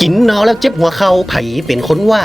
กินนอแล้วเจ็บหัวเข่าไผ่เป็นคนว่า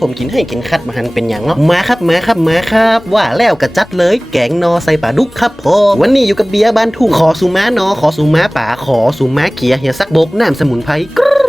ผมกินให้เก่งคัดมาหันเป็นอย่างเนาะมาครับมาครับมาครับ ว่าแล้วกระจัดเลย แกงนอใส่ปลาดุกครับพอวันนี้อยู่กับเบียร์บ้านทุ่งขอสูม้านอขอสูม้าป่าขอสูม้าเกียเฮียซักบกน้ำสมุนไพร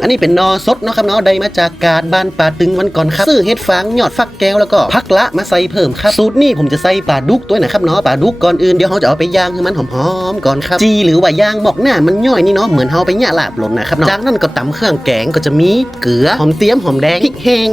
อันนี้เป็นนอสดเนาะครับเนาะได้มาจากกาดบ้านป่าตึงวันก่อนครับซื้อเห็ดฟางยอดฟักแก้วแล้วก็พักละมาใส่เพิ่มครับสูตรนี้ผมจะใส่ปลาดุกตัวไหนะครับเนาะปลาดุกก่อนอื่นเดี๋ยวเขาจะเอาไปย่างให้มันหอมๆก่อนครับจีหรือว่าย่างหมอกหน้ามันย่อยนี่เนาะเหมือนเขาไปย่าลาบหล่นนะครับเนาะจากนั้นก็ตำเครื่องแกงก็จะมีเกลือหอมเตี้ยมหอมแดงพริกแห้ง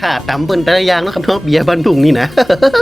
ถ้าตำเปิ้นแต่ละอย่างเนาะครับเนาะเบียร์บันทุงนี่นะ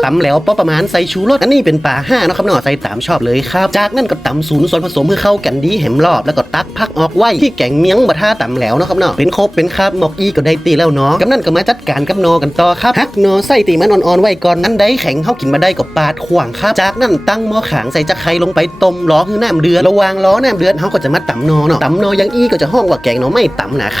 ตำแล้วพอประมาณใส่ชูรสอันนี้เป็นป่าห้าเนาะครับเนาะใส่ตามชอบเลยครับ จากนั้นก็ตำศูนย์ส่วนผสมเพื่อเข้ากันดีแหมรอบแล้วก็ตักพักออกไว้ที่แกงเมียงบะท่าตำแล้วเนาะครับเนาะเป็นครบเป็นคาบหมอกอีก็ได้ตีแล้วเนาะกำนั่นก็มาจัดการกับนอกันต่อครับฮักนอใส่ตีมันอ่อนๆไว้ก่อนอันใดแข็งเข้ากินมาได้ก็ปาดขวางครับ จากนั้นตั้งหม้อขางใส่จะไคร้ลงไปต้มล้อคือน้ำเดือดระหวางล้อน้ำเดือดเขาก็จะมาตำนอเนาะตำนอยังอีก็จะห้องว่าแกงหนอไม่ตำนะค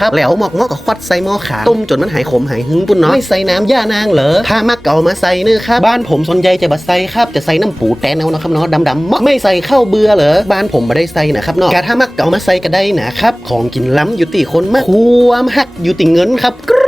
รับแล้วหมอกหม้อก็ควัดใส่หม้อขางต้มจนมันหายขมหายหึงปุ่นเนาะไม่ใส่น้ำย่านางเหรอถ้ามักเก่ามาใส่เนื้อะครับบ้านผมส่วนใหญ่จะบัใส่ครับจะใส่น้ำปูแตนเอานะครับเนาะดำๆมะไม่ใส่ข้าวเบื่อเหรอบ้านผมไม่ได้ใส่นะครับเนาะกะถ้ามักเก่ามาใส่ก็ได้นะครับของกินล้ำอยู่ติคนมากความหักอยู่ติเงินครับกรู๊ด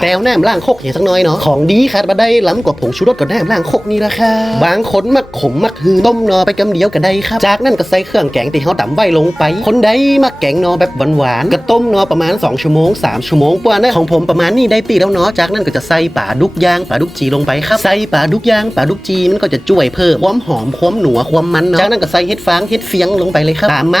แต้วแนมล่างโคกอย่างสักน้อยเนาะของดีขาดมาได้ล้ำกว่าผงชูรสกับแนมล่างโคกนี่ละค่ะบางคนมักขมมักหือต้มนอไปกำเดียวก็ได้ครับ จากนั้นก็ใส่เครื่องแกงที่เขาตำไว้ลงไป คนใดมักแกงนอแบบหวานๆก็ต้มนอประมาณ 2 ชั่วโมง 3 ชั่วโมงกว่านะของผมประมาณนี้ได้ตีแล้วเนาะจากนั้นก็จะใส่ป่าดุกยางป่าดุกจีลงไปครับใส่ป่าดุกยางป่าดุกจีมันก็จะช่วยเพิ่มความหอมความหนัวความมันเนาะจากนั้นก็ใส่เห็ดฟางเห็ดเฟียงลงไปเลยครับตามมา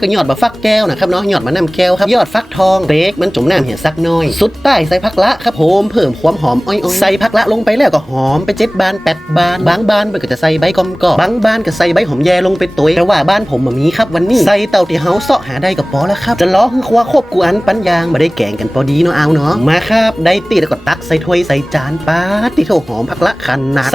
ก็ยอดมะฟักแก้วนะครับเนาะยอดมะนาวแก้วครับยอดฟักทองเบรกมันจุ่มน้ำเหี่ยสักน้อย สุดใต้ใส่ผักละครับผมเพิ่มความหอมอ้อยๆใส่ผักละลงไปแล้วก็หอมไปเจ็ดบานแปดบาน บางบานมันก็จะใส่ใบกอมกอบางบานก็ใส่ใบหอมแยลงไปตัวแต่ว่าบ้านผมบ่มีครับวันนี้ใส่เต่าที่เฮาเสาะหาได้ก็พอแล้วครับ จะล้อคือคว้าครบกูอันปันยางมาได้แกงกันพอดีเนาะเอาเนาะมาครับได้ตีแล้วก็ตักใส่ถ้วยใส่จานปาดที่โถหอมผักละขนาดใ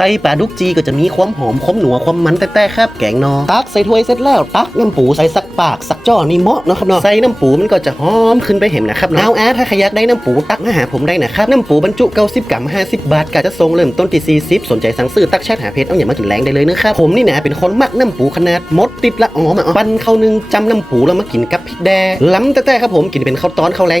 ส่ปลาดุกจีก็จะมีความหอมความหนัวความมันแต่ๆครับแกงนอตักใส่ถ้วยเสร็จแล้วตักน้ำปูใส่สักปากสักจ้อนี่เหมาะเนาะครับเนาะใส่น้ำปูมันก็จะหอมขึ้นไปเห็นนะครับเนาะเอาอถ้าใครอยากได้น้ำปูตักมาหาผมได้นะครับน้ำปูบรรจุ 90 กรัม 50 บาทกาจะทรงเริ่มต้นที่ 40 สนใจสั่งซื้อตักแชทหาเพจเอาอย่ามากินแรงได้เลยนะครับผมนี่นะเป็นคนมักน้ำปูขนาดมดติดละอ๋อมาปั้นข้าวนึงจำน้ำปูแล้วมากินกับพริกแดงล้ำแต่ๆครับผมกินเป็นข้าวตอนข้าวแรง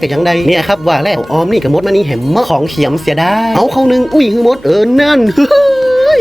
แต่ยังใดเนี่ยครับว่าแล้วออมนี่กับมดมานี่แหมมะของเขียมเสียได้เอาข้าวนึงอุ้ยฮือมดเออนั่น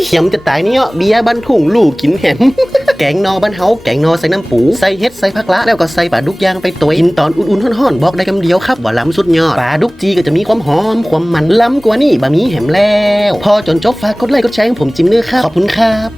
เขียมจะตายเนี่ยเบียร์บันทุ่งลูกกินแหมแกงนอบ้านเฮาแกงนอใส่น้ำปู ใส่เฮ็ดใส่ผักละแล้วก็ใส่ปลาดุกย่างไปตัวกินตอนอุ่นๆห่อนๆบอกได้คำเดียวครับว่าล้ำสุดยอดปลาดุกจีก็จะมีความหอมความมันล้ำกว่านี่บะหมี่แหมแล้ว พอจนจบฝากกดไลค์กดแชร์ให้ผมจิ้มเนื้อครับขอบคุณครับ